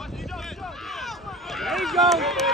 There you go.